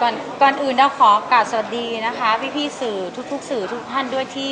ก่อนก่อนอื่นเราขอกราบสวัสดีนะคะ พี่ๆสื่อทุก ๆ สื่อทุกท่านด้วยที่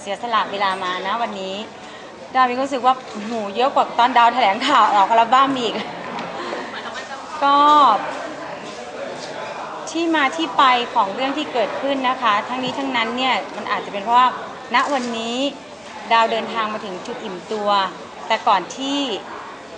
เสียสละเวลามานะวันนี้ ดาวมีความรู้สึกว่าโหูเยอะกว่าตอนดาวแถลงข่าวออกอัลบั้มอีก ก็ที่มาที่ไปของเรื่องที่เกิดขึ้นนะคะ ทั้งนี้ทั้งนั้นเนี่ยมันอาจจะเป็นเพราะว่าณวันนี้ดาวเดินทางมาถึงจุดอิ่มตัว แต่ก่อนที่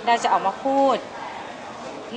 ดาวจะออกมาพูด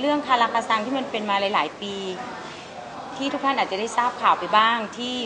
เรื่องคาราคาซังที่มันเป็นมาหลาย ๆ ปี ที่ทุกท่านอาจจะได้ทราบข่าวไปบ้างที่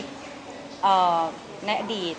ในอดีต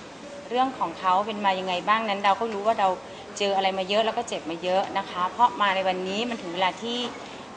เรื่องของเขาเป็นมายังไงบ้างนั้น เราก็รู้ว่าเราเจออะไรมาเยอะแล้วก็เจ็บมาเยอะนะคะ เพราะมาในวันนี้มันถึงเวลาที่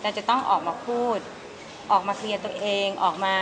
เราจะต้องออกมาพูด ออกมาเคลียร์ตัวเองออกมา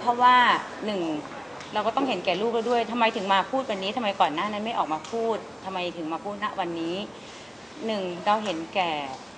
เพราะว่าหนึ่งเราก็ต้องเห็นแก่ลูกแล้วด้วยทำไมถึงมาพูดวันนี้ทำไมก่อนหน้านั้นไม่ออกมาพูดทำไมถึงมาพูดณวันนี้หนึ่งเราเห็นแก่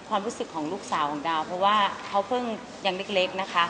ความรู้สึกของลูกสาวของดาว เพราะว่าเขาเพิ่งยังเล็กๆนะคะ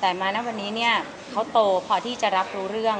แต่มาณวันนี้เนี่ยเขาโตพอที่จะรับรู้เรื่อง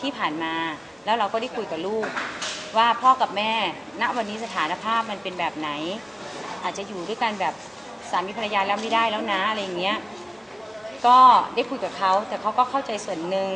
ที่ผ่านมา แล้วเราก็ได้คุยกับลูก ว่าพ่อกับแม่ ณวันนี้สถานภาพมันเป็นแบบไหน อาจจะอยู่ด้วยกันแบบสามีภรรยาแล้วไม่ได้แล้วนะอะไรอย่างเงี้ยก็ได้คุยกับเขาแต่เขาก็เข้าใจส่วนหนึ่ง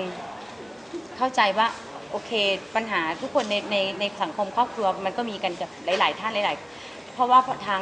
เข้าใจว่าโอเค ปัญหาทุกคนในในในสังคมครอบครัวมันก็มีกันกับหลาย ๆ ท่านหลาย ๆ เพราะว่าทาง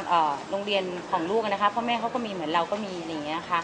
โรงเรียนของลูกนะคะพ่อแม่เขาก็มีเหมือนเราก็มีอะไรอย่างเงี้ยค่ะ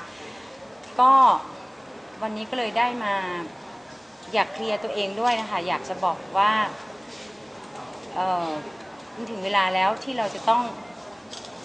ก็วันนี้ก็เลยได้มาอยากเคลียร์ตัวเองด้วยนะคะ อยากจะบอกว่าเออมันถึงเวลาแล้วที่เราจะต้อง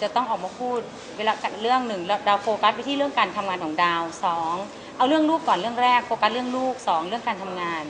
จะต้องออกมาพูดเวลากันเรื่องหนึ่งดาวโฟกัสไปที่เรื่องการทำงานของดาวสองเอาเรื่องลูกก่อนเรื่องแรกโฟกัสเรื่องลูกสองเรื่องการทำงาน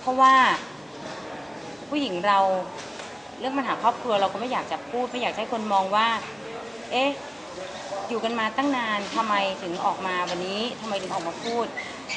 เพราะว่าผู้หญิงเราเรื่องปัญหาครอบครัวเราก็ไม่อยากจะพูดไม่อยากให้คนมองว่า เอ๊ะ อยู่กันมาตั้งนานทำไมถึงออกมาวันนี้ทำไมถึงออกมาพูด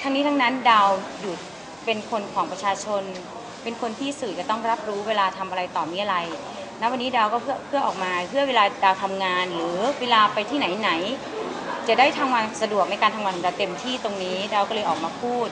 ทั้งนี้ทั้งนั้นดาวอยู่เป็นคนของประชาชน เป็นคนที่สื่อจะต้องรับรู้เวลาทำอะไรต่อมีอะไรณวันนี้ดาวก็เพื่อเพื่อออกมาเพื่อเวลาดาวทำงาน หรือเวลาไปที่ไหนไหน จะได้ทำงานสะดวกในการทำงานของดาเต็มที่ตรงนี้ดาวก็เลยออกมาพูด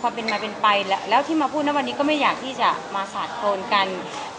ความเป็นมาเป็นไปแล้วแล้วที่มาพูดณวันนี้ก็ไม่อยากที่จะมาสาดโคลนกัน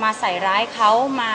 มาใส่ร้ายเขามา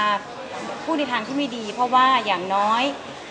พูดในทางที่ไม่ดี เพราะว่าอย่างน้อย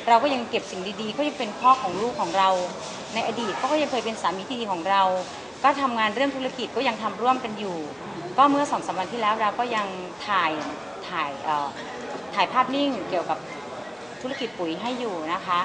เราก็ยังเก็บสิ่งดีๆก็ยังเป็นพ่อของลูกของเรา ในอดีตเขาก็ยังเคยเป็นสามีที่ดีของเรา ก็ทำงานเรื่องธุรกิจก็ยังทำร่วมกันอยู่ ก็เมื่อสองสามวันที่แล้วเราก็ยังถ่ายถ่ายเอ่อถ่ายภาพนิ่งเกี่ยวกับธุรกิจปุ๋ยให้อยู่นะคะ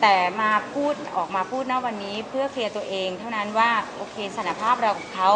แต่มาพูดออกมาพูดณวันนี้เพื่อเคลียร์ตัวเอง เท่านั้นว่าโอเคสถานภาพเรากับเขา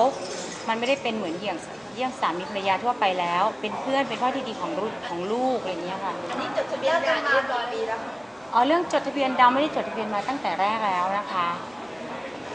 มันไม่ได้เป็นเหมือนอย่างเยี่ยงสามีภรรยาทั่วไปแล้ว เป็นเพื่อนเป็นพ่อที่ดีของลูกของลูกอะไรอย่างเงี้ยค่ะอันนี้จดทะเบียนการเรียบร้อยดีแล้วค่ะ อ๋อเรื่องจดทะเบียนดาวไม่ได้จดทะเบียนมาตั้งแต่แรกแล้วนะคะ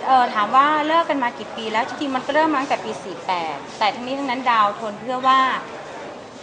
เออถามว่าเลิกกันมากี่ปีแล้วจริงๆมันก็เริ่มมาตั้งแต่ปี 48 แต่ทั้งนี้ทั้งนั้นดาวทนเพื่อว่า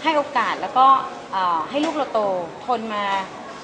ให้โอกาสแล้วก็เอ่อให้ลูกเราโตทนมา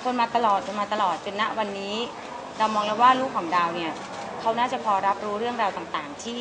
ทนมาตลอดทนมาตลอดจนณวันนี้เรามองแล้วว่าลูกของดาวเนี่ยเขาน่าจะพอรับรู้เรื่องราวต่างๆ ที่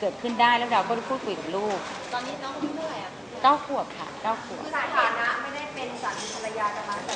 เกิดขึ้นได้แล้วดาวก็ได้พูดคุยกับลูก ตอนนี้น้องอายุเท่าไหร่อะเก้าขวบค่ะเก้าขวบคือสถานะไม่ได้เป็นสามีภรรยากันมาแต่ปีสิบ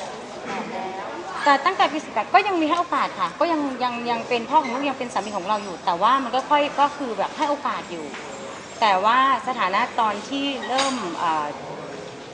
แปด แล้วแต่ตั้งแต่ปีสิบแปดก็ยังมีให้โอกาสค่ะ ก็ยังยังยังเป็นพ่อของลูกยังเป็นสามีของเราอยู่ แต่ว่ามันก็ค่อยก็คือแบบให้โอกาสอยู่ แต่ว่าสถานะตอนที่เริ่มเอ่อ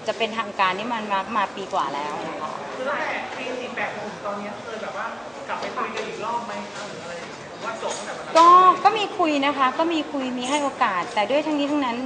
จะเป็นทางการนี่มันมามาปีกว่าแล้วนะคะ คือตั้งแต่ปีสี่แปดถึงตอนเนี้ยเคยแบบว่ากลับไปคุยกันอีกรอบไหมคะหรืออะไรอย่างเงี้ยหรือว่าจบตั้งแต่วันนั้น ก็ ก็มีคุยนะคะ ก็มีคุย มีให้โอกาส แต่ด้วยทั้งนี้ทั้งนั้น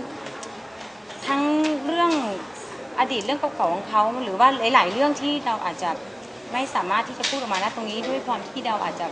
ทั้งเรื่องอดีตเรื่องเก่าๆของเขา หรือว่าหลาย ๆ เรื่องที่เราอาจจะ ไม่สามารถที่จะพูดออกมาณตรงนี้ด้วยความที่เราอาจจะ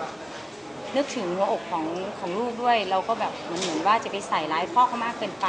นึกถึงหัวอกของของลูกด้วย เราก็แบบเหมือนเหมือนว่าจะไปใส่ร้ายพ่อเขามากเกินไป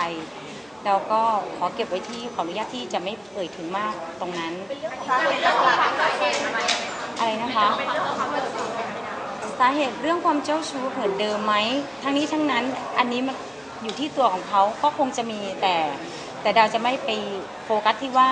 เราก็ขอเก็บไว้ที่ขออนุญาตที่จะไม่เอ่ยถึงมากตรงนั้น อะไรนะคะสาเหตุเรื่องความเจ้าชู้เหมือนเดิมไหมทั้งนี้ทั้งนั้นอันนี้มันอยู่ที่ตัวของเขาก็คงจะมีแต่ แต่ดาวจะไม่ไปโฟกัสที่ว่า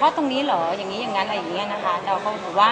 เพราะตรงนี้เหรออย่างนี้อย่างนั้นอะไรอย่างเงี้ยนะคะดาวก็ถือว่า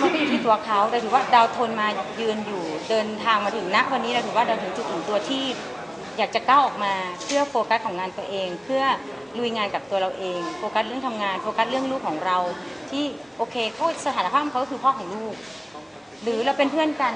มันก็อยู่ที่ตัวเขาแต่ถือว่าดาวทนมายืนอยู่เดินทางมาถึงณวันนี้เราถือว่าดาวถึงจุดถึงตัวที่อยากจะก้าวออกมาเพื่อโฟกัสของงานตัวเอง เพื่อลุยงานกับตัวเราเองโฟกัสเรื่องทำงานโฟกัสเรื่องลูกของเรา ที่โอเคเขาสถานภาพของเขาก็คือพ่อของลูก หรือเราเป็นเพื่อนกัน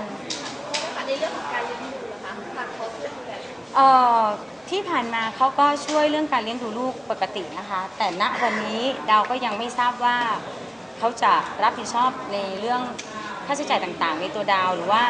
ในเรื่องของการเลี้ยงดูเหรอคะทางเขาช่วยดูแลเอ่อ ที่ผ่านมาเขาก็ช่วยเรื่องการเลี้ยงดูลูกปกตินะคะ แต่ณวันนี้ดาวก็ยังไม่ทราบว่าเขาจะรับผิดชอบในเรื่องค่าใช้จ่ายต่างๆ ในตัวดาว หรือว่า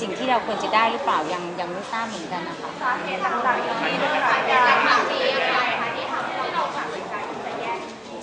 สิ่งที่เราควรจะได้หรือเปล่ายังยังไม่ทราบเหมือนกันนะคะสาเหตุหลักๆที่ลูกสาวาหลักๆนี้นะคะที่ทำให้เราตัดสินใจจะแยก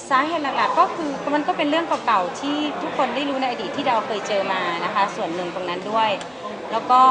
สาเหตุหลักๆก็คือมันก็เป็นเรื่องเก่าๆที่ทุกคนได้รู้ในอดีตที่เราเคยเจอมานะคะ ส่วนหนึ่งตรงนั้นด้วย แล้วก็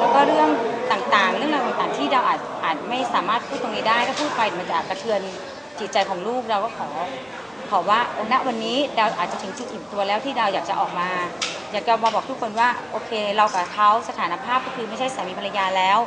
แล้วก็เรื่องต่างๆ เรื่องราวต่างๆที่เราอาจอาจไม่สามารถพูดตรงนี้ได้ถ้าพูดไปมันจะกระเทือนจิตใจของลูกเราก็ขอขอว่าณวันนี้เราอาจจะถึงจุดอิ่มตัวแล้วที่เราอยากจะออกมา อยากจะมาบอกทุกคนว่าโอเค เรากับเขาสถานภาพก็คือไม่ใช่สามีภรรยาแล้ว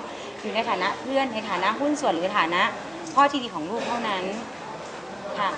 อยู่ในฐานะเพื่อนในฐานะหุ้นส่วนหรือฐานะ พ่อที่ดีของลูกเท่านั้นค่ะ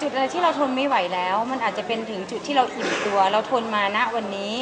จุดอะไรที่เราทนไม่ไหวแล้ว มันอาจจะเป็นถึงจุดที่เราอิ่มตัว เราทนมาณวันนี้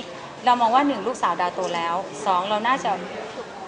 เรามองว่าหนึ่งลูกสาวดาวโตแล้วสองเราน่าจะ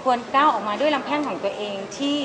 ควรก้าวออกมาด้วยลำแข้งของตัวเองที่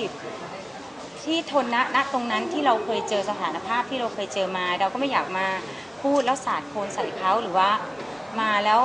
ที่ทนณณตรงนั้นที่เราเคยเจอสถานภาพที่เราเคยเจอมา เราก็ไม่อยากมาพูดแล้วสาดโคลนใส่เขาหรือว่ามาแล้ว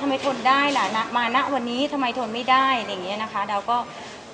ทำไมทนได้ล่ะณมาณวันนี้ทำไมทนไม่ได้อะไรอย่างเงี้ยนะคะเราก็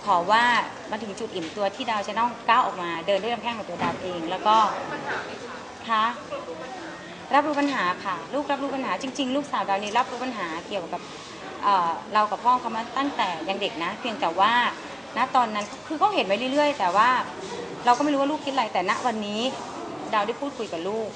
ขอว่ามาถึงจุดอิ่มตัวที่ดาวจะต้องก้าวออกมา เดินด้วยลำแข้งของตัวดาวเอง แล้วก็คะ รับรู้ปัญหาค่ะ ลูกรับรู้ปัญหาจริง ๆ ลูกสาวดาวนี้รับรู้ปัญหาเกี่ยวกับเอ่อเรากับพ่อเขามาตั้งแต่ยังเด็กนะ เพียงแต่ว่าณตอนนั้นคือเขาเห็นไว้เรื่อย ๆ แต่ว่าเราก็ไม่รู้ว่าลูกคิดอะไรแต่ณวันนี้ดาวได้พูดคุยกับลูก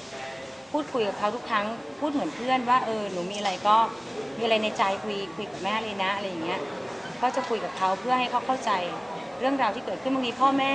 พูดคุยกับเขาทุกครั้งพูดเหมือนเพื่อนว่าเออหนูมีอะไรก็มีอะไรในใจคุยคุยกับแม่เลยนะอะไรอย่างเงี้ยก็จะคุยกับเขาเพื่อให้เขาเข้าใจเรื่องราวที่เกิดขึ้นบางทีพ่อแม่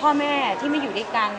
พ่อแม่ที่ไม่อยู่ด้วยกัน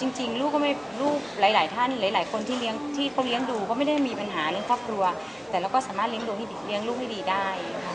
จริง ๆ ลูกก็ไม่ลูกหลาย ๆ ท่านหลาย ๆ คนที่เลี้ยงที่เขาเลี้ยงดูก็ไม่ได้มีปัญหาเรื่องครอบครัว แต่เราก็สามารถเลี้ยงดูให้ดีเลี้ยงลูกให้ดีได้ค่ะ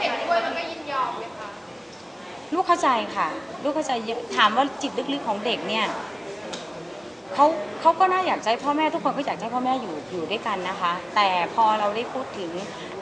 เห็นด้วยมันก็ยินยอมไหมคะลูกเข้าใจค่ะ ลูกเข้าใจเยอะถามว่าจิตลึกๆของเด็กเนี่ยเขาเขาก็น่าอยากจะให้พ่อแม่ทุกคนก็อยากจะให้พ่อแม่อยู่อยู่ด้วยกันนะคะ แต่พอเราได้พูดถึง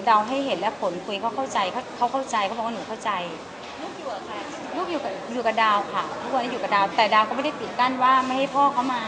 เราให้เห็นและผลคุยเขาเข้าใจเขาเขาเข้าใจเขาบอกว่าหนูเข้าใจลูก อยู่กับใครลูกอยู่กับอยู่กับดาวค่ะทุกวันนี้อยู่กับดาว แต่ดาวก็ไม่ได้ปิดกั้นว่าไม่ให้พ่อเขามา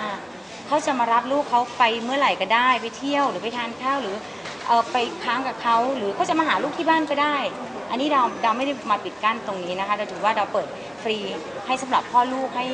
เขาจะมารับลูกเขาไปเมื่อไหร่ก็ได้ไปเที่ยวหรือไปทานข้าวหรือเออไปค้างกับเขาหรือเขาจะมาหาลูกที่บ้านก็ได้ อันนี้ดาวดาวไม่ได้มาปิดกั้นตรงนี้นะคะเราถือว่าดาวเปิดฟรีให้สำหรับพ่อลูกให้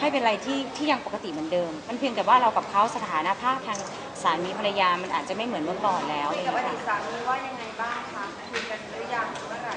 ให้เป็นอะไรที่ที่ยังปกติเหมือนเดิม มันเพียงแต่ว่าเรากับเขาสถานะภาพทางสามีภรรยามันอาจจะไม่เหมือนเมื่อก่อนแล้วคุยอะไรอกับอดีตสามีว่ายังไงบ้างคะคุยกันหรือยังเมื่อไหร่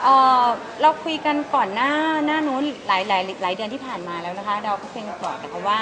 เออเราคุยกันก่อนหน้าหน้านู้นหลายหลายหลายเดือนที่ผ่านมาแล้วนะคะ เราก็เพียงบอกแต่เขาว่า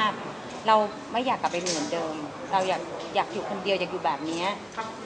เราไม่อยากกลับไปเหมือนเดิม เราอยากอยากอยู่คนเดียวอยากอยู่แบบเนี้ย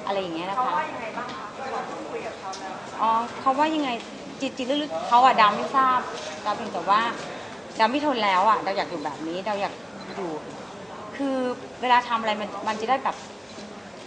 อะไรอย่างเงี้ยนะเขาคะว่ายังไงบ้างคะก่อนที่คุยกับเขาแล้วอ๋อเขาว่ายังไงจิตจิตลึกๆเขาอะดำไม่ทราบดำเพียงแต่ว่าดำไม่ทนแล้วอะเราอยากอยู่แบบนี้เราอยากอยู่ คือเวลาทำอะไรมันมันจะได้แบบ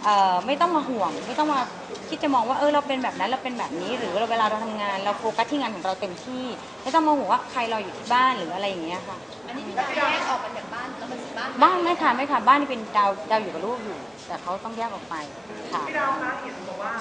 เอ่อไม่ต้องมาห่วง ไม่ต้องมา คิดจะมองว่าเออเราเป็นแบบนั้นเราเป็นแบบนี้ หรือเราเวลาเราทำงาน เราโฟกัสที่งานของเราเต็มที่ไม่ต้องมาห่วงว่าใครเราอยู่ที่บ้านหรืออะไรอย่างเงี้ยค่ะอันนี้พี่ดาวแยกออกมาจากบ้านแล้วมันบ้านบ้านไม่ค่ะไม่ค่ะบ้านนี่เป็นดาวดาวอยู่กับลูกอยู่ แต่เขาต้องแยกออกไปค่ะ พี่ดาวนะเห็นบอกว่า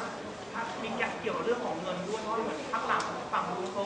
มีเกี่ยวกับเรื่องของเงินด้วยเพราะว่าเหมือนพักหลังฝั่งนู้นเขา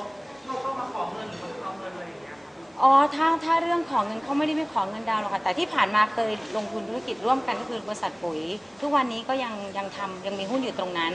อย่างเงี้ยอ๋อถ้าถ้าเรื่องของเงินเขาไม่ได้ไม่ขอเงินดาวหรอกค่ะแต่ที่ผ่านมาเคยลงทุนธุรกิจร่วมกันก็คือบริษัทปุ๋ย ทุกวันนี้ก็ยังยังทำยังมีหุ้นอยู่ตรงนั้น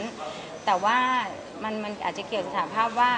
แต่ว่ามันมันอาจจะเกี่ยวกับสถานภาพว่า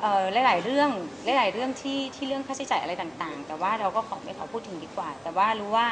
เอ่อหลาย ๆ เรื่องหลาย ๆ เรื่องที่ที่เรื่องค่าใช้จ่ายอะไรต่าง ๆ แต่ว่าเราก็ขอไม่ขอพูดถึงดีกว่า แต่ว่ารู้ว่า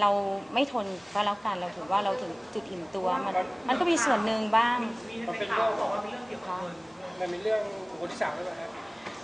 เราไม่ทนก็แล้วกันเราถือว่าเราถึงจุดอิ่มตัวมันมันก็มีส่วนหนึ่งบ้างมีในข่าวบอกว่าเป็นเรื่องเกี่ยวกับเงินมันมีเรื่องบุคคลที่สามด้วยไหมฮะ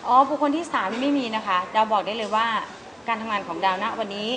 อ๋อบุคคลที่สามนี่ไม่มีนะคะ ดาวบอกได้เลยว่าการทำงานของดาวณวันนี้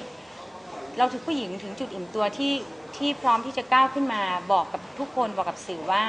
เราถึงผู้หญิงถึงจุดอิ่มตัวที่ที่พร้อมที่จะก้าวขึ้นมาบอกกับทุกคนบอกกับสื่อว่า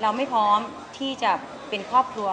เราไม่พร้อมที่จะเป็นครอบครัว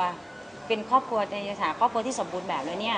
เป็นครอบครัวในสถานะครอบครัวที่สมบูรณ์แบบแล้วเนี่ย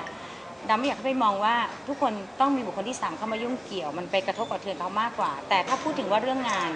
ดาวไม่อยากให้ไปมองว่าทุกคนต้องมีบุคคลที่สามเข้ามายุ่งเกี่ยว มันไปกระทบกระเทือนเขามากกว่า แต่ถ้าพูดถึงว่าเรื่องงาน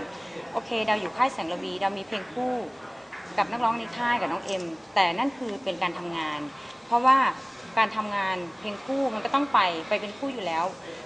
โอเคดาวอยู่ค่ายแสงระวีดาวมีเพลงคู่ กับนักร้องในค่ายกับน้องเอ็ม แต่นั่นคือเป็นการทำงาน เพราะว่าการทำงานเพลงคู่มันก็ต้องไปไปเป็นคู่อยู่แล้ว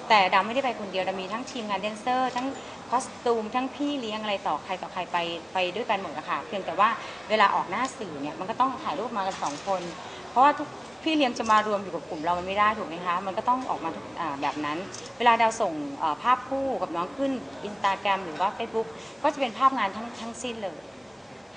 แต่ดาวไม่ได้ไปคนเดียวดาวมีทั้งทีมงานแดนเซอร์ ทั้งคอสตูม ทั้งพี่เลี้ยงอะไรต่อใครต่อใครไปไปด้วยกันหมดอะค่ะเพียงแต่ว่าเวลาออกหน้าสื่อเนี่ยมันก็ต้องถ่ายรูปมากันสองคน เพราะว่าทุกพี่เลี้ยงจะมารวมอยู่กับกลุ่มเรามันไม่ได้ถูกไหมคะ มันก็ต้องออกมาทุกอ่าแบบนั้น เวลาดาวส่งเอ่อภาพคู่กับน้องขึ้นอินสตาแกรมหรือว่า Facebook ก็จะเป็นภาพงานทั้งทั้งสิ้นเลย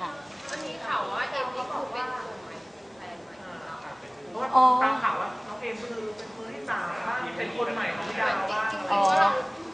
ค่ะ วันนี้ข่าวว่าเอ็มนี่คือเป็นเพราะว่าอ๋อตามข่าวว่าน้องเอมคือเป็นมือที่สามว่าเป็นคนใหม่ของพี่ดาวว่าอ๋อ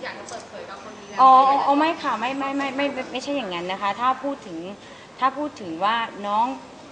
อยากจะเปิดเผยกับคนนี้แล้วอ๋ออ๋ออ๋อไม่ค่ะไม่ไม่ไม่ไม่ไม่ไม่ใช่อย่างนั้นนะคะ ถ้าพูดถึงถ้าพูดถึงว่าน้อง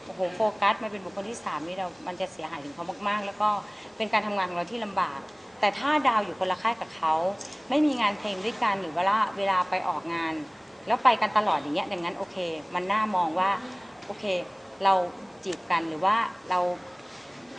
โอ้โหโฟกัสมาเป็นบุคคลที่สามนี่เรา มันจะเสียหายถึงเขามาก ๆ แล้วก็เป็นการทำงานของเราที่ลำบาก แต่ถ้าดาวอยู่คนละค่ายกับเขา ไม่มีงานเพลงด้วยกันหรือเวลาเวลาไปออกงาน แล้วไปกันตลอดอย่างเงี้ยดังนั้นโอเค มันน่ามองว่าโอเค เราจีบกันหรือว่าเรา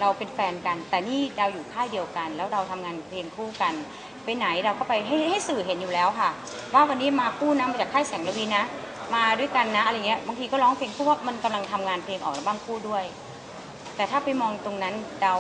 เราเป็นแฟนกัน แต่นี่เราอยู่ค่ายเดียวกัน แล้วเราทำงานเพลงคู่กัน ไปไหนเราก็ไปให้ให้สื่อเห็นอยู่แล้วค่ะ ว่าวันนี้มาคู่นะมาจากค่ายแสงระวีนะ มาด้วยกันนะอะไรเงี้ยบางทีก็ร้องเพลงคู่ว่ามันกำลังทำงานเพลงออกแล้วบ้างคู่ด้วย แต่ถ้าไปมองตรงนั้นเดา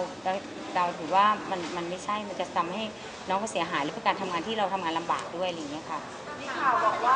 เดาถือว่ามันมันไม่ใช่มันจะทำให้น้องเขาเสียหายหรือเป็นการทำงานที่เราทำงานลำบากด้วยอะไรเงี้ยค่ะมีข่าวบอกว่า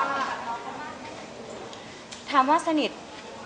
ถามว่าสนิท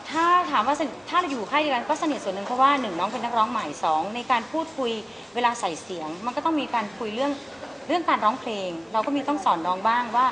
ถ้าถามว่าสนิทถ้าเราอยู่ค่ายเดียวกันก็สนิทส่วนหนึ่งเพราะว่าหนึ่งน้องเป็นนักร้องใหม่สองในการพูดคุยเวลาใส่เสียง มันก็ต้องมีการคุยเรื่องเรื่องการร้องเพลง เราก็มีต้องสอนน้องบ้างว่า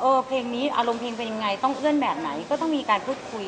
เออเพลงนี้อารมณ์เพลงเป็นยังไงต้องเอื้อนแบบไหนก็ต้องมีการพูดคุย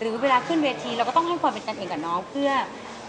หรือเวลาขึ้นเวทีเราก็ต้องให้ความเป็นกันเองกับน้องเพื่อ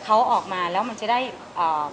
เขาออกมาแล้วมันจะได้อ่อ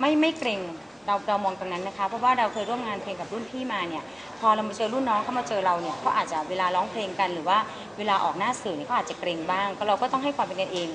ไม่ไม่เกรงเราเรามองตรงนั้นนะคะ เพราะว่าเราเคยร่วมงานเพลงกับรุ่นพี่มาเนี่ย พอเรามาเจอรุ่นน้องเขามาเจอเราเนี่ยเขาอาจจะเวลาร้องเพลงกัน หรือว่าเวลาออกหน้าสื่อเนี่ยเขาอาจจะเกรงบ้าง ก็เราก็ต้องให้ความเป็นกันเอง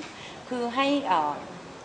คือให้เอ่อ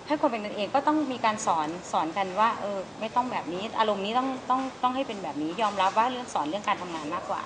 ให้ความเป็นกันเองก็ต้องมีการสอนสอนกันว่าเออไม่ต้องแบบนี้อารมณ์นี้ต้องต้องต้องให้เป็นแบบนี้ยอมรับว่าเรื่องสอนเรื่องการทำงานมากกว่า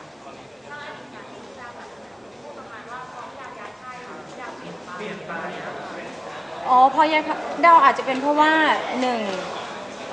เปลี่ยนไปอ๋อพอยายเดาอาจจะเป็นเพราะว่าหนึ่ง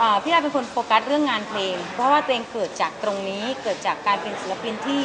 อ่าพี่ดาเป็นคนโฟกัสเรื่องงานเพลง เพราะว่าตัวเองเกิดจากตรงนี้เกิดจากการเป็นศิลปินที่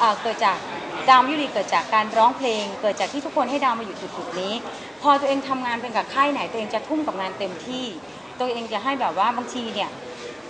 อ่าเกิดจากดาวมยุรีเกิดจากการร้องเพลง เกิดจากที่ทุกคนให้ดาวมาอยู่จุดๆนี้ พอตัวเองทำงานเป็นกับค่ายไหน ตัวเองจะทุ่มกับงานเต็มที่ ตัวเองจะให้แบบว่าบางทีเนี่ย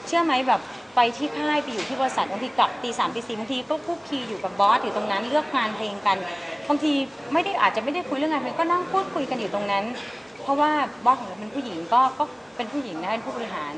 เชื่อไหมแบบไปที่ค่ายไปอยู่ที่บริษัทบางทีกลับตีสามตีสี่บางทีก็คุกคีอยู่กับบอสอยู่ตรงนั้นเลือกงานเพลงกันบางทีไม่ได้อาจจะไม่ได้คุยเรื่องงานเพลงก็นั่งพูดคุยกันอยู่ตรงนั้น เพราะว่าบอสของเราเป็นผู้หญิงก็ก็เป็นผู้หญิงนะเป็นผู้บริหาร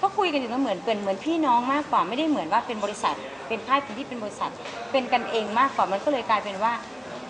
ก็คุยกันอยู่มันเหมือนเป็นเหมือนพี่น้องมากกว่าไม่ได้เหมือนว่าเป็นบริษัท เป็นค่ายเป็นที่เป็นบริษัท เป็นกันเองมากกว่ามันก็เลยกลายเป็นว่า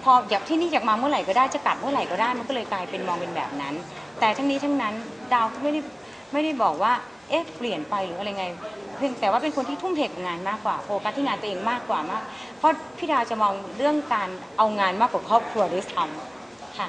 พออยากที่นี่อยากมาเมื่อไหร่ก็ได้จะกลับเมื่อไหร่ก็ได้มันก็เลยกลายเป็นมองเป็นแบบนั้น แต่ทั้งนี้ทั้งนั้นดาวก็ไม่ได้ไม่ได้บอกว่าเอ๊ะเปลี่ยนไปหรืออะไรไง เพียงแต่ว่าเป็นคนที่ทุ่มเทกับงานมากกว่าโฟกัสที่งานตัวเองมากกว่ามาก เพราะพี่ดาวจะมองเรื่องการเอางานมากกว่าครอบครัวด้วยซ้ำค่ะ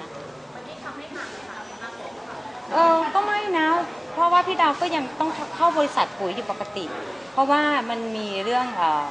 เออก็ไม่นะ เพราะว่าพี่ดาวก็ยังต้องเข้าบริษัทปุ๋ยอยู่ปกติ เพราะว่ามันมีเรื่องเออ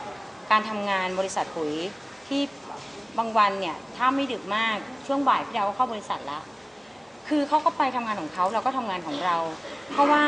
การทำงานบริษัทปุ๋ยที่บางวันเนี่ยถ้าไม่ดึกมากช่วงบ่ายพี่ดาวก็เข้าบริษัทละคือเขาก็ไปทำงานของเขาเราก็ทำงานของเรา เพราะว่า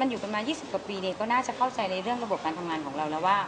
มันอยู่กันมา 20 กว่าปีเนี่ยก็น่าจะเข้าใจในเรื่องระบบการทำงานของเราแล้วว่า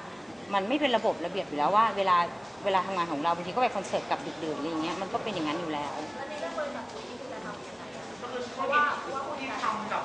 มันไม่เป็นระบบระเบียบอยู่แล้วว่าเวลาเวลาทำงานของเราบางทีก็ไปคอนเสิร์ตกลับดึกดื่นอะไรอย่างเงี้ยมันก็เป็นอย่างนั้นอยู่แล้วก็คือธุร กิจที่ทำกับ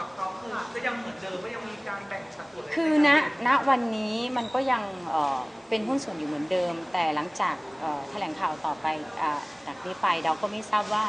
กับเขาคือก็ยังเหมือนเดิมก็ยังมีการแบ่งสัดส่วนคือณณวันนี้มันก็ยังเอ่อเป็นหุ้นส่วนอยู่เหมือนเดิม แต่หลังจากเอ่อแถลงข่าวต่อไปอ่าจากนี้ไปเราก็ไม่ทราบว่า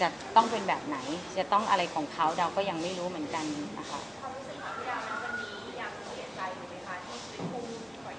จะต้องเป็นแบบไหน จะต้องอะไรของเขาเราก็ยังไม่รู้เหมือนกันนะคะ ความรู้สึกของพี่ดาวนะวันนี้ยังเสียใจอยู่ไหมคะที่ชีวิตคู่ปล่อย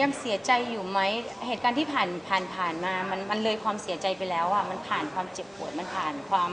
ยังเสียใจอยู่ไหมเหตุการณ์ที่ผ่านผ่านผ่านมา มันมันเลยความเสียใจไปแล้วอะมันผ่านความเจ็บปวดมันผ่านความ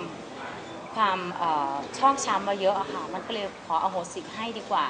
ความเอ่อชอกช้ำมาเยอะอะค่ะมันก็เลยขออโหสิให้ดีกว่า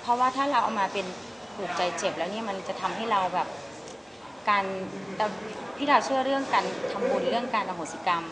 เพราะว่าถ้าเราเอามาเป็นผูกใจเจ็บแล้วเนี่ยมันจะทำให้เราแบบการแต่พี่ดาวเชื่อเรื่องการทำบุญเรื่องการอโหสิกรรม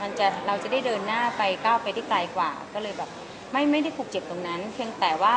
มันจะเราจะได้เดินหน้าไปก้าวไปได้ไกลกว่า ก็เลยแบบไม่ไม่ได้ผูกเจ็บตรงนั้น เพียงแต่ว่า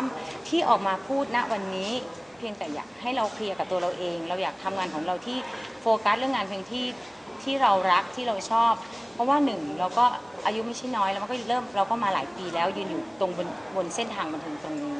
ที่ออกมาพูดณวันนี้ พียงแต่อยากให้เราเคลียร์กับตัวเราเอง เราอยากทำงานของเราที่โฟกัสเรื่องงานเพลงที่ที่เรารักที่เราชอบ เพราะว่าหนึ่งเราก็อายุไม่ใช่น้อยแล้วมันก็เริ่มเราก็มาหลายปีแล้วยืนอยู่ตรงบนบนเส้นทางบันเทิงตรงนี้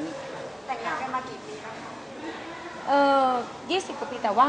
แต่งงานกันมากี่ปีแล้วคะเออยี่สิบกว่าปีแต่ว่า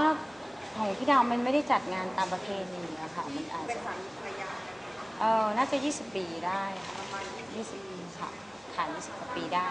ของพี่ดาวมันไม่ได้จัดงานตามประเพณีอะค่ะ มันอาจเป็นจะสามีภรรยากันไหมคะเออน่าจะ 20 ปีได้ค่ะประมาณ20ปีค่ะค่ะ20กว่าปีได้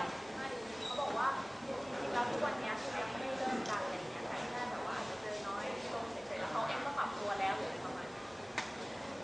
เขาบอกว่าจริงๆแล้วทุกวันเนี้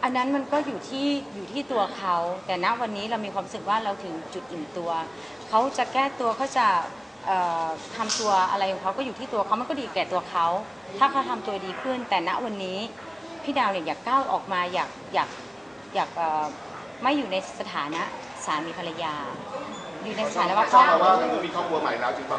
อันนั้นมันก็อยู่ที่อยู่ที่ตัวเขา แต่ณวันนี้เรามีความรู้สึกว่าเราถึงจุดอิ่มตัว เขาจะแก้ตัวเขาจะเอ่อทำตัวอะไรของเขาก็อยู่ที่ตัวเขามันก็ดีแก่ตัวเขา ถ้าเขาทำตัวดีขึ้น แต่ณวันนี้พี่ดาวเนี่ยอยากก้าวออกมาอยากอยากอยากเอ่อไม่อยู่ในสถานะสามีภรรยา อยู่ในสถานะว่าทราเขาบมาว่ามีครอบครัวใหม่แล้วจริงเปล่า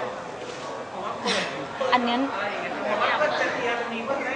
เปิดเปิดอันนั้นอะไรอย่างเงี้ยแต่ว่าก็จะเคลียร์ตรงนี้เพื่อจะ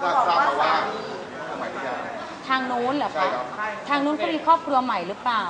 ทราบทราบมาว่าทำไมพี่ยาทางนู้นเหรอใช่คะ ครับใช่ทางนู้นเขามีครอบครัวใหม่หรือเปล่า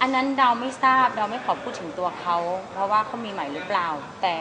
อันนั้นเราไม่ทราบเราไม่ขอพูดถึงตัวเขา เพราะว่าเขามีใหม่หรือเปล่า แต่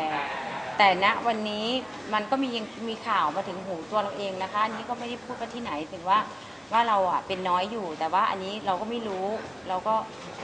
แต่ณวันนี้มันก็มียังมีข่าวมาถึงหูตัวเราเองนะคะ อันนี้ก็ไม่ได้พูดว่าที่ไหนถึงว่าว่าเราอะเป็นน้อยอยู่ แต่ว่าอันนี้เราก็ไม่รู้ เราก็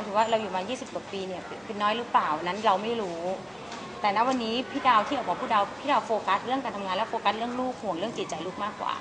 ถือว่าเราอยู่มา 20 กว่าปีเนี่ยเป็นเป็นน้อยหรือเปล่านั้นเราไม่รู้ แต่ณวันนี้พี่ดาวที่ออกมาพูดดาวพี่ดาวโฟกัสเรื่องการทำงานและโฟกัสเรื่องลูกห่วงเรื่องจิตใจลูกมากกว่า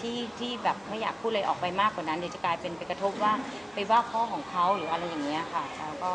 ที่ที่แบบไม่อยากพูดเลยออกไปมากกว่านั้นเดี๋ยวจะกลายเป็นไปกระทบว่าไปว่าพ่อของเขาหรืออะไรอย่างเงี้ยค่ะแล้วก็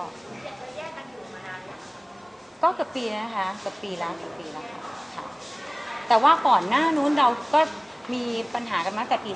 ก็เกือบปีนะคะเกือบปีแล้วเกือบปีแล้วค่ะค่ะแต่ว่าก่อนหน้านู้นเราก็มีปัญหากันมาตั้งแต่ปี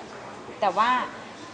48 แต่ว่า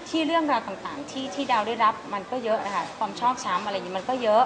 ที่เรื่องราวต่างๆ ที่ที่ดาวได้รับมันก็เยอะนะคะความชอบช้ำอะไรอย่างนี้มันก็เยอะ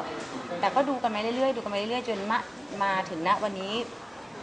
แต่ก็ดูกันมาเรื่อยๆดูกันมาเรื่อยๆจนมามาถึงณวันนี้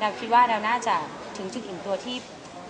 ดาวคิดว่าดาวน่าจะถึงจุดอิ่มตัวที่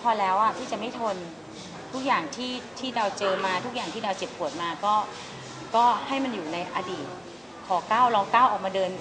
พอแล้วอะที่จะไม่ทนทุกอย่างที่ที่ดาวเจอมาทุกอย่างที่ดาวเจ็บปวดมาก็ก็ให้มันอยู่ในอดีต ขอก้าวลองก้าวออกมาเดิน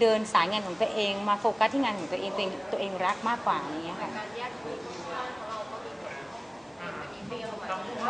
เดินสายงานของตัวเองมาโฟกัสที่งานของตัวเองตัวเองตัวเองรักมากกว่าอย่างเงี้ยค่ะ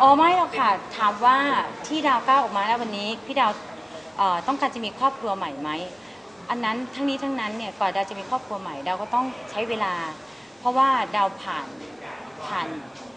อ๋อไม่หรอกค่ะ ถามว่าที่ดาวก้าวออกมาแล้ววันนี้พี่ดาวเอ่อต้องการจะมีครอบครัวใหม่ไหมอันนั้นทั้งนี้ทั้งนั้นเนี่ยก่อนดาวจะมีครอบครัวใหม่ดาวก็ต้องใช้เวลา เพราะว่าดาวผ่านผ่าน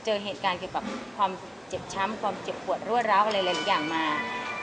เจอเหตุการณ์เกี่ยวกับความเจ็บช้ำความเจ็บปวดรวดร้าวอะไรหลายๆอย่างมา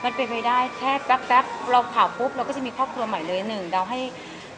มันเป็นไปได้แค่แป๊บๆเราผ่าปุ๊บเราก็จะมีครอบครัวใหม่เลยหนึ่งเราให้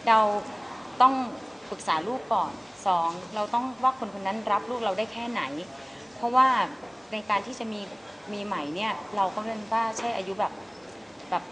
เราต้องปรึกษาลูกก่อนสองเราต้องว่าคนคนนั้นรับลูกเราได้แค่ไหน เพราะว่าในการที่จะมีมีใหม่เนี่ยเราก็เป็นว่าใช่อายุแบบแบบ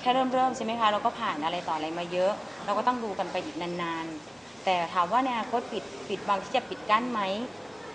แค่เริ่มเริ่มใช่ไหมคะเราก็ผ่านอะไรต่ออะไรมาเยอะ เราก็ต้องดูกันไปอีกนานๆ แต่ถามว่าในอนาคตปิดปิดบางที่จะปิดกั้นไหม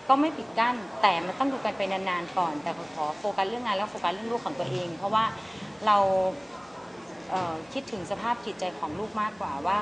ก็ไม่ปิดกั้นแต่มันต้องดูกันไปนานๆก่อน แต่ขอโฟกัสเรื่องงานแล้วโฟกัสเรื่องลูกของตัวเอง เพราะว่าเราเคิดถึงสภาพจิตใจของลูกมากกว่าว่า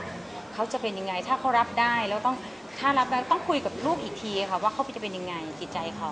เขาจะเป็นยังไงถ้าเขารับได้แล้วต้อง ถ้ารับได้ต้องคุยกับลูกอีกทีค่ะว่าเขาจะเป็นยังไงจิตใจเขา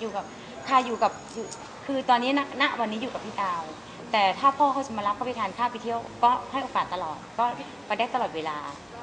อยู่กับค่ะอยู่กับอยู่คือตอนนี้ณณวันนี้อยู่กับพี่ดาว แต่ถ้าพ่อเขาจะมารับเขาไปทานข้าวไปเที่ยวก็ให้โอกาสตลอด ก็ไปได้ตลอดเวลา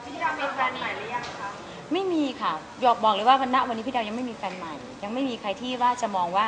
พี่ดาวมีแฟนใหม่หรือยังคะไม่มีค่ะยอกบอกเลยว่าวันณวันนี้พี่ดาวยังไม่มีแฟนใหม่ ยังไม่มีใครที่ว่าจะมองว่า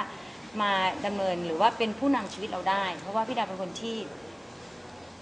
มาดำเนินหรือว่าเป็นผู้นำชีวิตเราได้ เพราะว่าพี่ดาวเป็นคนที่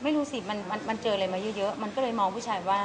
ไม่รู้สิมันมันมันเจออะไรมาเยอะๆมันก็เลยมองผู้ชายว่า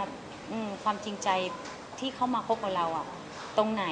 อืมความจริงใจที่เข้ามาคบกับเราอะตรงไหน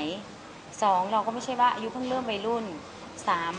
สองเราก็ไม่ใช่ว่าอายุเพิ่งเริ่มวัยรุ่นสาม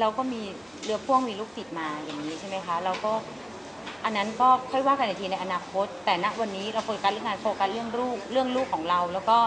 เราก็มีเรือพ่วงมีลูกติดมาอย่างนี้ใช่ไหมคะ เราก็อันนั้นก็ค่อยว่ากันอีกทีในอนาคต แต่ณวันนี้เราโฟกัสเรื่องงานโฟกัสเรื่องลูกเรื่องลูกของเราแล้วก็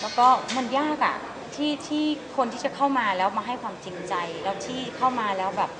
แล้วก็มันยากอะที่ที่คนที่จะเข้ามาแล้วมาให้ความจริงใจ แล้วที่เข้ามาแล้วแบบ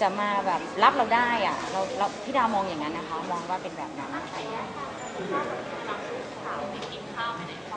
จะมาแบบรับเราได้อะเราเราพี่ดาวมองอย่างนั้นนะคะ มองว่าเป็นแบบนั้น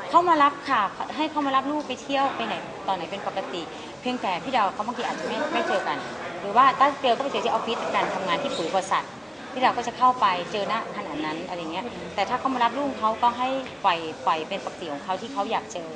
เข้ามารับค่ะ ให้เข้ามารับลูกไปเที่ยวไปไหนตอนไหนเป็นปกติ เพียงแต่พี่ดาวเขาบางทีอาจจะไม่ไม่เจอกัน หรือว่าถ้าเจอก็ไปเจอที่ออฟฟิศการทำงานที่ปุ๋ยบริษัทพี่ดาวก็จะเข้าไปเจอหน้าขนาดนั้นอะไรเงี้ย แต่ถ้าเขามารับลูกเขาก็ให้ปล่อยปล่อยเป็นปกติของเขาที่เขาอยากเจอ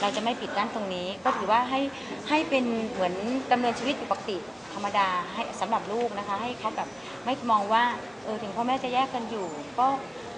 เราจะไม่ปิดกั้นตรงนี้ ก็ถือว่าให้ให้เป็นเหมือนดำเนินชีวิตอยู่ปกติ ธรรมดาให้สำหรับลูกนะคะ ให้เขาแบบไม่มองว่าเออถึงพ่อแม่จะแยกกันอยู่ ก็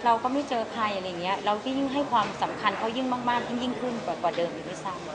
เราก็ไม่เจอใครอะไรเงี้ยเราก็ยิ่งให้ความสำคัญเขายิ่งมากๆยิ่งยิ่งขึ้นกว่ากว่าเดิมอีกด้วยซ้ำ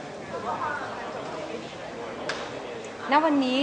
ณวันนี้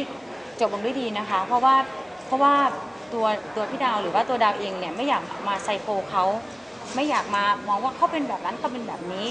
จบลงด้วยดีนะคะ เพราะว่าเพราะว่าตัวตัวพี่ดาวหรือว่าตัวดาวเองเนี่ยไม่อยากมาไซโคเขาไม่อยากมามองว่าเขาเป็นแบบนั้นเขาเป็นแบบนี้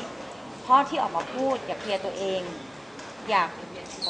เพราะที่ออกมาพูดอยากเคลียร์ตัวเอง อยาก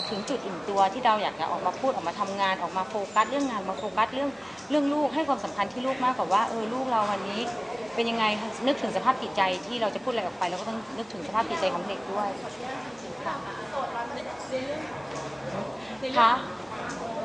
ถึงจุดอิ่มตัวที่เราอยากจะออกมาพูดออกมาทำงานออกมาโฟกัสเรื่องงานมาโฟกัสเรื่องเรื่องลูกให้ความสำคัญที่ลูกมากกว่าว่าเออลูกเราวันนี้เป็นยังไงนึกถึงสภาพจิตใจที่เราจะพูดอะไรออกไปเราก็ต้องนึกถึงสภาพจิตใจของเด็กด้วยค่ะคะ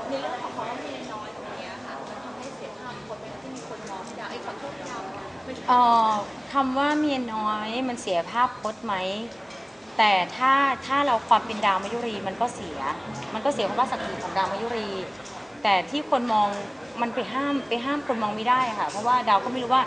ในเรื่องของเขาว่ามีน้อยตรงเนี้ยค่ะมันทำให้เสียภาพคนไปที่มีคนมองพี่ดาวไอ้ยขอโทษพี่ดาวมันเอ่อคำว่าเมียน้อยมันเสียภาพพจน์ไหม แต่ถ้าถ้าเราความเป็นดาวมายุรีมันก็เสีย มันก็เสียเพราะว่าศักดิ์ศรีของดาวมายุรี แต่ที่คนมองมันไปห้ามไปห้ามคนมองไม่ได้อะค่ะ เพราะว่าดาวก็ไม่รู้ว่า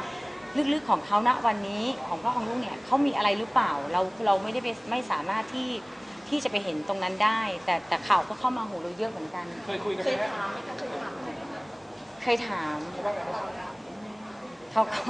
ลึกๆของเขาณวันนี้ของพ่อของลูกเนี่ยเขามีอะไรหรือเปล่าเราเราไม่ได้ไปไม่สามารถที่ที่จะไปเห็นตรงนั้นได้ แต่แต่ข่าวก็เข้ามาหูเราเยอะเหมือนกัน เคยคุยกันเคไหมยฮะถามไหมคะเคยถามไหมคะเคยถาม เขาก็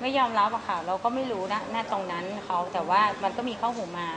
ไม่ยอมรับอะค่ะ เราก็ไม่รู้นะณตรงนั้นเขาแต่ว่ามันก็มีเข้าหูมา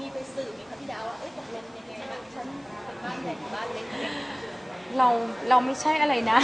มีไปสื่อมีคะพี่ดาวว่าเอ้ยตกลงยังไงนะฉันเป็นบ้านใหญ่หรือบ้านเล็กเราเราไม่ใช่อะไรนะ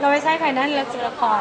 เราไม่ใช่ใครนะเราจิละคร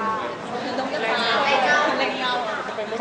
คือต้องเลือกเงาเงาเงา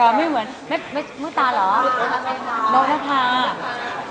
ก็ไม่เหมือนไม่ไม่มุตาเหรอนกนภา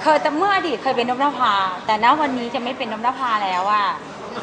เคยแต่เมื่ออดีตเคยเป็นนกนภาแต่ณวันนี้จะไม่เป็นนกนภาแล้วอะ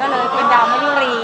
ก็เลยเป็นดาวมยุรี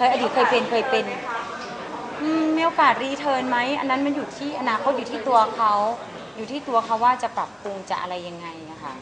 เคยอดีตเคยเป็นเคยเป็นอืมมีโอกาสรีเทิร์นไหมอันนั้นมันอยู่ที่อนาคตอยู่ที่ตัวเขาอยู่ที่ตัวเขาว่าจะปรับปรุงจะอะไรยังไงอะค่ะ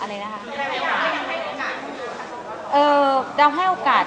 อะไรนะคะเออดาวให้โอกาส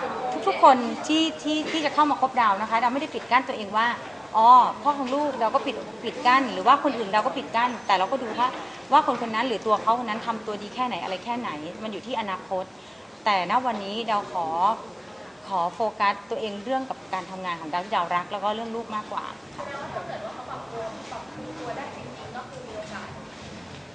ทุกๆคนที่ที่ที่จะเข้ามาคบดาวนะคะดาวไม่ได้ปิดกั้นตัวเองว่าอ๋อพ่อของลูกเราก็ปิดปิดกั้น หรือว่าคนอื่นเราก็ปิดกั้น แต่เราก็ดูว่าว่าคนคนนั้นหรือตัวเขาคนนั้นทำตัวดีแค่ไหนอะไรแค่ไหน มันอยู่ที่อนาคต แต่ณวันนี้ดาวขอขอโฟกัสตัวเองเรื่องกับการทำงานของดาวที่ดาวรัก แล้วก็เรื่องลูกมากกว่าค่ะ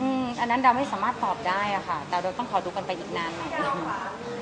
อืมอันนั้นดาวไม่สามารถตอบได้อะค่ะ แต่เราต้องขอดูกันไปอีกนานหน่อย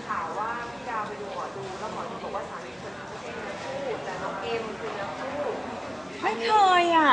ข่าวว่าพี่ดาวไปดูหมอดูแล้วหมอดูบอกว่าสามีคนนี้ไม่ใช่เนื้อคู่แต่น้องเอ็มคือเนื้อคู่ไม่เคยอะ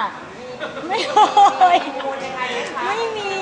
ไม่เคย มูลยังไงไหมคะ ไม่มี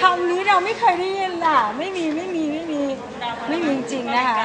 คำนี้เราไม่เคยได้ยินล่ะ ไม่มีไม่มีไม่มี ไม่มีจริงๆนะคะ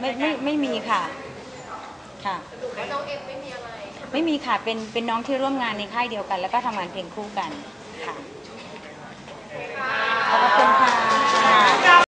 ไม่ไม่ไม่มีค่ะ ค่ะ แล้วน้องเอ็มไม่มีอะไร ไม่มีค่ะ เป็นเป็นน้องที่ร่วมงานในค่ายเดียวกัน แล้วก็ทำงานเพลงคู่กันค่ะ ขอบคุณค่ะ